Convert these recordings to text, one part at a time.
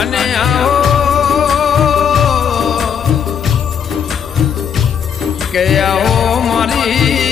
અને આવો. કે આવો મારી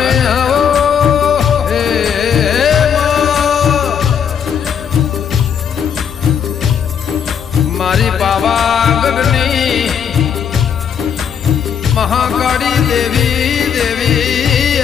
તમે આવો. મારી પાવાગઢની મહાકાળી દેવી દેવી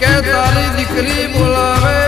કે તારી દીકરી બોલાવે.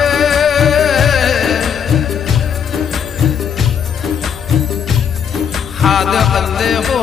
હાદ બંદે હો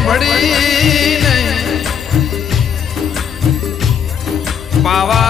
સાંભળીને પાવા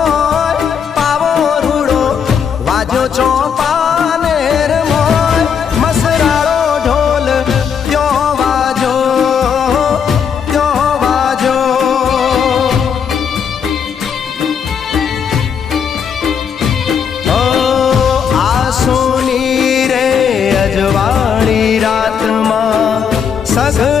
casa.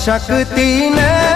शक्ति ने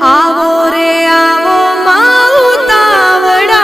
આવો રે આવો માઉતાવડા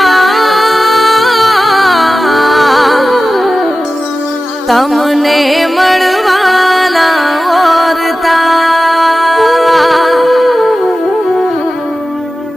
તમને મળવાના ઓરતા.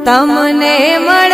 તમને મળ